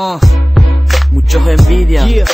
Uh, Muchos envidian yeah,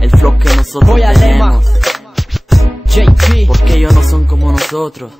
el flow que nosotros Voy a tenemos. JP, Porque ellos no son como nosotros,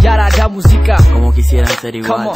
Yara da música. como quisieran ser igual.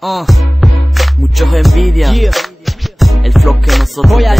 Uh, Muchos envidian yeah, el flow que nosotros Voy a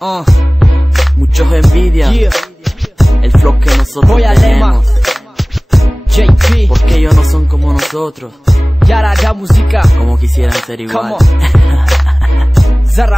Uh, Muchos envidian yeah, el flow que nosotros Voy a tenemos. JP, Porque ellos no son como nosotros, Yara da música. como quisieran ser igual.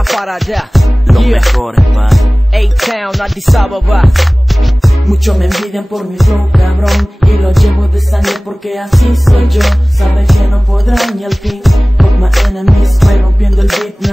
Farada. Los Yeah. mejores, pa. A-Town, Addis Ababa. Muchos me envidian por mi flow cabrón Y lo llevo de sangre porque así soy yo Saben que no podrán y al fin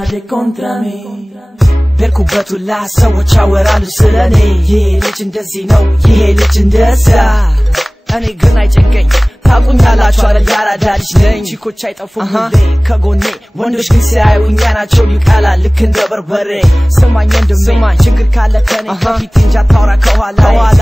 contra mí በርኩበት ሁላ ሰዎች ያወራሉ ስለኔ ይሄ ልጅ እንደዚህ ነው ይሄ ልጅ እንደዛ እኔ ግን አይጨንቀኝ ታቁኛላችሁ አረ ያራዳ ልጅ ነኝ ቺኮች አይጠፉም ሁሌ ከጎኔ ወንዶች ግን ሲያዩ እኛ ናቸው ይቃላል ልክ እንደ በርበሬ ስማኝ ወንድሜ ስማኝ ችግር ካለ ከኔ ከፊት እንጂ አታውራ ከኋላ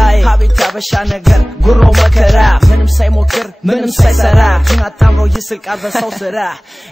ያበሻ ነገር ጉሮ መከራ ምንም ሳይሞክር ምንም ሳይሰራ ግን አጣምሮ ይስልቃል በሰው ስራ።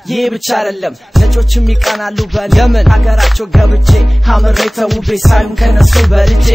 ይህ ብቻ አይደለም ነጮችም ይቀናሉ በኔ ለምን ሀገራቸው ገብቼ ሀምሬ ተውቤ ሳዩን ከነሱ በልጄ።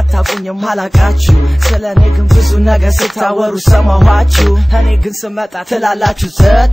አታቁኝም አላቃችሁ ስለ እኔ ግን ብዙ ነገር ስታወሩ ሰማኋችሁ። እኔ ግን ስመጣ ትላላችሁ ጸጥ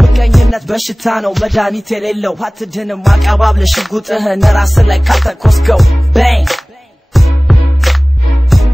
ምቀኝነት በሽታ ነው መድኃኒት የሌለው አትድንም። አቀባብለ ሽጉጥህን ራስ ላይ ካልተኮስከው ባንግ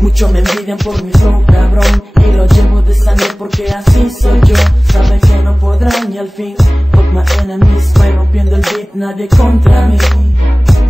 Muchos me envidian por mi flow cabrón Y lo llevo de sangre porque así soy yo. Saben que no podrán y al fin Fuck my enemies Voy rompiendo el beat, nadie contra mí.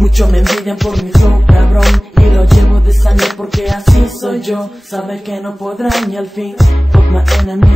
Muchos me envidian por mi flow cabrón Y lo llevo de sangre porque así soy yo. Saben que no podrán y al fin Fuck my enemies